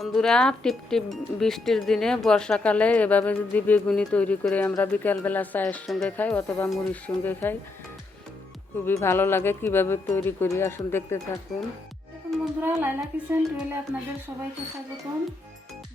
বন্ধুরা, টিপ টিপ বৃষ্টির দিনে বর্ষাকালে এভাবে যদি বেগুনি তৈরি করে আমরা বিকালবেলা চায়ের সঙ্গে খাই অথবা মুড়ির সঙ্গে খাই, খুবই ভালো লাগে কীভাবে তৈরি করি। আসুন দেখতে থাকুন। বন্ধুরা, লাইলা কিচেন টুয়েলে আপনাদের সবাইকে স্বাগতম।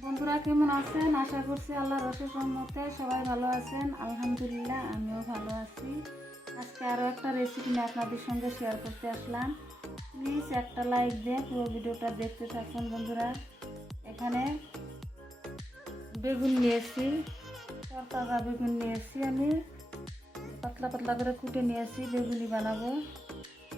বন্ধুরা, কেমন আছেন? আশা করছি আল্লাহ রসের সম্মতে সবাই ভালো আছেন। আলহামদুলিল্লাহ, আমিও ভালো আছি। আজকে আরও একটা রেসিপি নিয়ে আপনাদের সঙ্গে শেয়ার করতে আসলাম। প্লিজ একটা লাইক দিয়ে পুরো ভিডিওটা দেখতে থাকুন বন্ধুরা। এখানে বেগুন নিয়েছি, তরতাজা বেগুন নিয়েছি আমি। পাতলা পাতলা করে কুটে নিয়েছি বেগুনি বানাবো।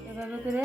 এভাবে করে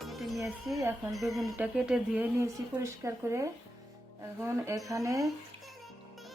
কেটে নিয়েছি। এখন বেগুনিটা কেটে ধুয়ে নিয়েছি পরিষ্কার করে। এখন এখানে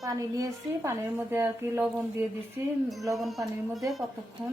পানি নিয়েছি, পানির মধ্যে আর কি লবণ দিয়ে দিছি। লবণ পানির মধ্যে কতক্ষণ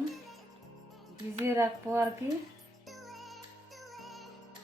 ভিজিয়ে রাখব আর কি।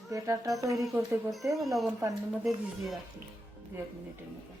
বেটারটা তৈরি করতে করতে লবণ পানির মধ্যে ভিজিয়ে রাখি, দু এক মিনিটের মতো।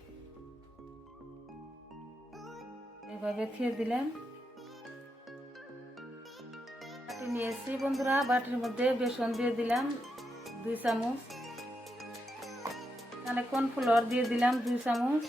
এভাবে খেয়ে দিলাম। বাটি নিয়েছি বন্ধুরা, বাটির মধ্যে বেসন দিয়ে দিলাম দুই চামচ। এখানে কর্নফ্লাওয়ার দিয়ে দিলাম দুই চামচ।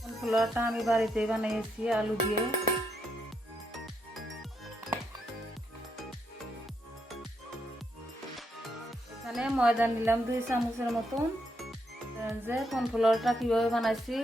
কর্নফ্লাওয়ারটা আমি বাড়িতেই বানিয়েছি আলু দিয়ে। এখানে ময়দা নিলাম দুই চামচের মতন। যে কর্নফ্লাওয়ারটা কীভাবে বানাইছি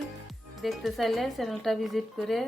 দেখতে চাইলে চ্যানেলটা ভিজিট করে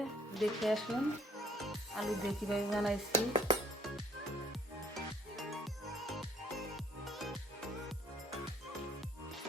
দেখে আসুন, আলু দিয়ে কীভাবে বানাইছি।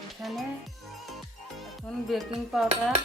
এখানে এখন বেকিং পাউডার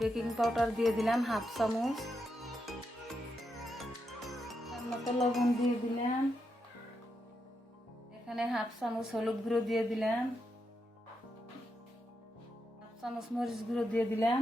বেকিং পাউডার দিয়ে দিলাম হাফ চামচ। মতো লবণ দিয়ে দিলাম। এখানে হাফ চামচ হলুদ গুঁড়ো দিয়ে দিলাম। হাফ চামচ মরিচ গুঁড়ো দিয়ে দিলাম।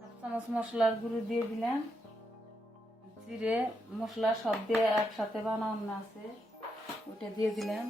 হাফ চামচ মশলার গুঁড়ো দিয়ে দিলাম। জিরে, মশলা সব দিয়ে একসাথে বানানো আছে, ওটা দিয়ে দিলাম।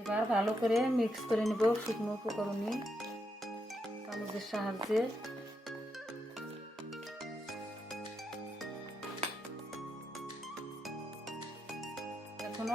এবার ভালো করে মিক্স করে নেব শুকনো উপকরণে। চামচের সাহায্যে।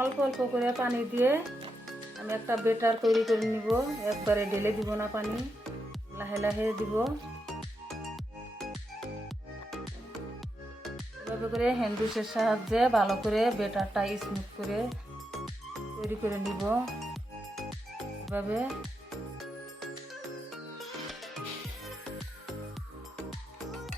অল্প অল্প করে পানি দিয়ে আমি একটা বেটার তৈরি করে নিব। একবারে ঢেলে দিব না পানি, লাহে লাহে দিব। এভাবে করে হ্যান্ডুসের সাহায্যে ভালো করে বেটারটা স্মুথ করে তৈরি করে নিব। এভাবে।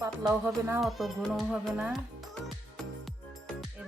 পাতলাও হবে না, অত ঘনও হবে না।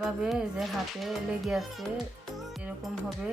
এভাবে যে হাতে লেগে আছে, এরকম হবে।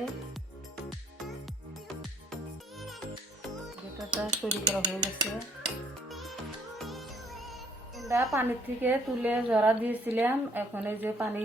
বেটারটা তৈরি করা হয়ে গেছে। কুন্ডা পানির থেকে তুলে জরা দিয়েছিলাম। এখন এই যে পানি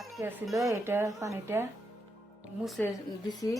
আটকে ছিল এটা পানিটা মুছে দিছি,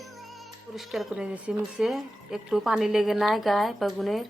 পরিষ্কার করে দিছি মুছে। একটু পানি লেগে নাই গায়ে, বেগুনের।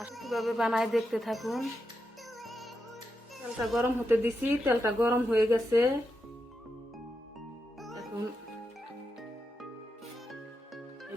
আর কীভাবে বানায় দেখতে থাকুন। তেলটা গরম হতে দিছি, তেলটা গরম হয়ে গেছে। এখন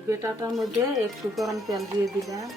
বেটাটার মধ্যে একটু গরম তেল দিয়ে দিলাম।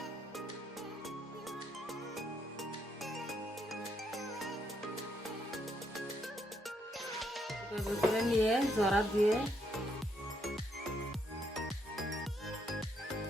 করে নিয়ে জরা দিয়ে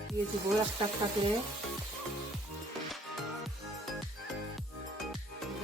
দিয়ে দিব একটা একটা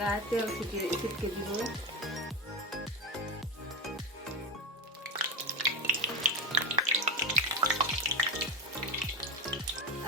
গায়ে তেল ছিটকে ছিটকে দিব।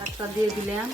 একটা দিয়ে দিলাম।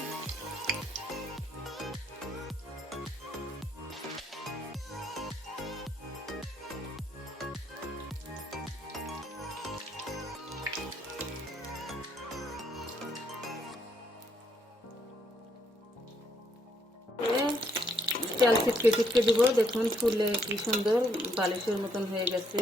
তেল ছিটকে ছিটকে দিব। দেখুন, ফুলে কি সুন্দর, বালিশের মতন হয়ে গেছে।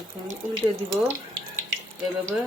এখন উল্টে দিব। এভাবে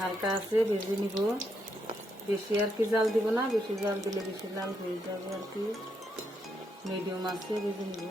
হালকা আছে, ভেজে নিব। বেশি আর কি জাল দিব না, বেশি জাল দিলে বেশি লাল হয়ে যাবে আর কি। মিডিয়াম আছে, ভেজে নিব।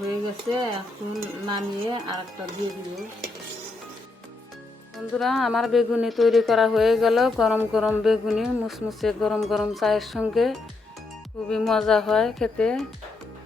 হয়ে গেছে, এখন নামিয়ে আর একটা দিয়ে দিব। বন্ধুরা, আমার বেগুনি তৈরি করা হয়ে গেল। গরম গরম বেগুনি, মুসমুসে গরম গরম চায়ের সঙ্গে খুবই মজা হয় খেতে।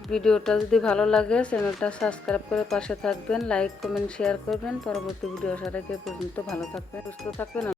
ভিডিওটা যদি ভালো লাগে, চ্যানেলটা সাবস্ক্রাইব করে পাশে থাকবেন, লাইক, কমেন্ট, শেয়ার করবেন। পরবর্তী ভিডিও আসার আগে পর্যন্ত ভালো থাকবেন, সুস্থ থাকবেন।